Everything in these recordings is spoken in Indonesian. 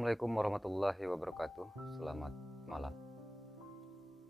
Assalamualaikum warahmatullahi wabarakatuh. Selamat malam.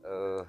Eh,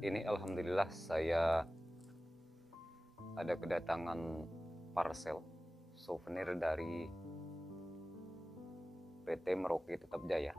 ini alhamdulillah saya ada kedatangan parcel souvenir dari PT Merauke Tetap Jaya.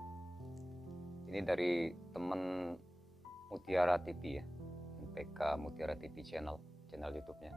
Ini dari teman Mutiara TV ya, MPK Mutiara TV channel, channel YouTube-nya.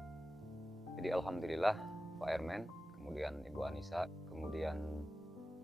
Jadi alhamdulillah Pak Ermen, kemudian Ibu Anissa, kemudian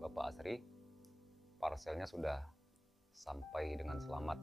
Bapak Asri, parcelnya sudah sampai dengan selamat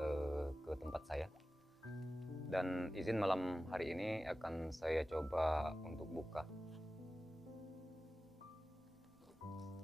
eh, ke tempat saya. Dan izin malam hari ini akan saya coba untuk buka.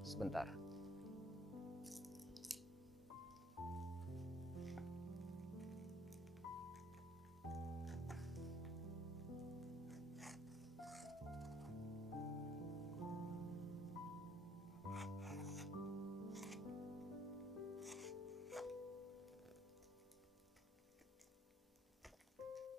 Sebentar.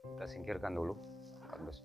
Kita singkirkan dulu. Kardus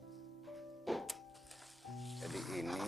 jadi ini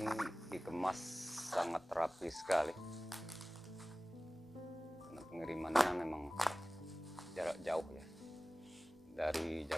dikemas sangat rapi sekali. Karena pengirimannya memang jarak jauh ya. Dari Jakarta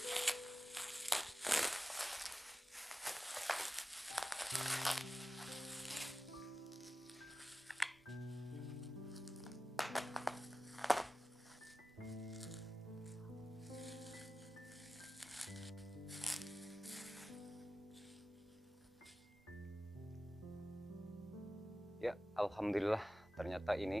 Alhamdulillah ternyata ini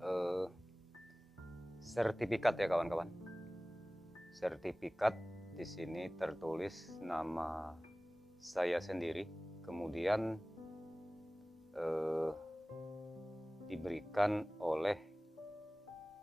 eh, sertifikat ya kawan-kawan. Sertifikat di sini tertulis nama saya sendiri kemudian eh, diberikan oleh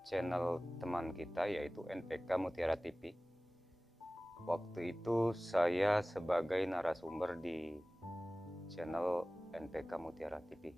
channel teman kita yaitu NPK Mutiara TV waktu itu saya sebagai narasumber di channel NPK Mutiara TV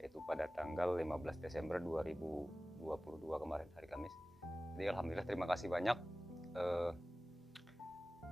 yaitu pada tanggal 15 Desember 2022 kemarin hari Kamis. Jadi alhamdulillah terima kasih banyak eh,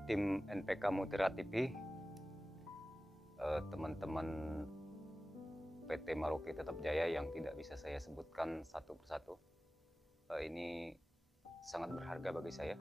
tim NPK Mutiara TV eh, teman-teman PT Maroke Tetap Jaya yang tidak bisa saya sebutkan satu persatu. Eh, ini sangat berharga bagi saya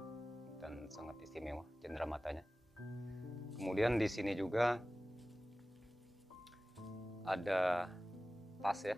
dan sangat istimewa cendera matanya. Kemudian di sini juga ada tas ya.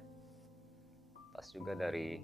Tas juga dari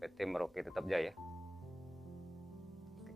PT Merauke Tetap Jaya.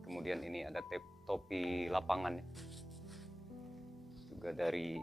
Kemudian ini ada topi lapangan ya. Juga dari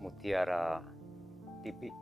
Mutiara TV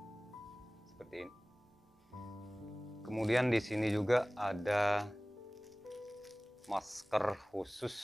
seperti ini. Kemudian di sini juga ada masker khusus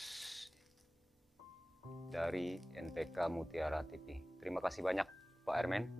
dari NPK Mutiara TV. Terima kasih banyak Pak Ermen.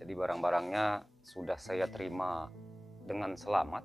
Jadi barang-barangnya sudah saya terima dengan selamat.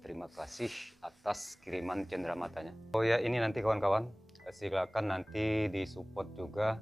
Terima kasih atas kiriman cendera matanya. Oh ya ini nanti kawan-kawan silakan nanti disupport juga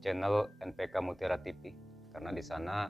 channel NPK Mutiara TV karena di sana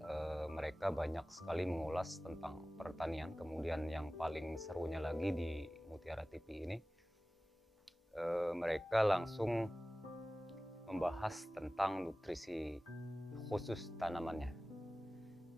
eh, mereka banyak sekali mengulas tentang pertanian. Kemudian yang paling serunya lagi di Mutiara TV ini, eh, mereka langsung membahas tentang nutrisi khusus tanamannya.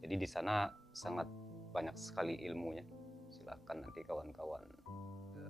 Jadi di sana sangat banyak sekali ilmunya. Silahkan nanti kawan-kawan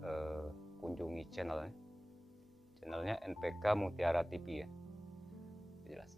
eh, kunjungi channelnya. Channelnya NPK Mutiara TV ya. Jelas.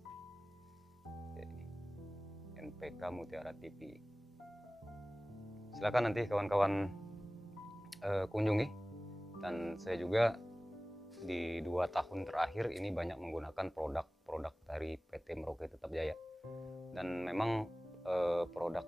Jadi, NPK Mutiara TV. Silakan nanti kawan-kawan eh, kunjungi dan saya juga di dua tahun terakhir ini banyak menggunakan produk-produk dari PT Merauke Tetap Jaya dan memang eh, produk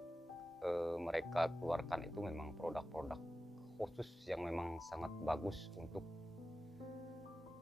eh, mereka keluarkan itu memang produk-produk khusus yang memang sangat bagus untuk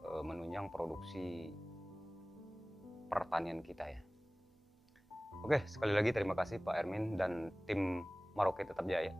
eh, menunjang produksi pertanian kita ya. Oke, sekali lagi terima kasih Pak Ermin dan tim Maroke Tetap Jaya.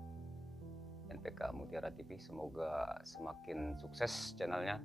NPK Mutiara TV semoga semakin sukses channelnya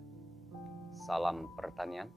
salam pertanian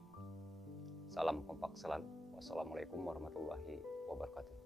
salam kompak selalu wassalamualaikum warahmatullahi wabarakatuh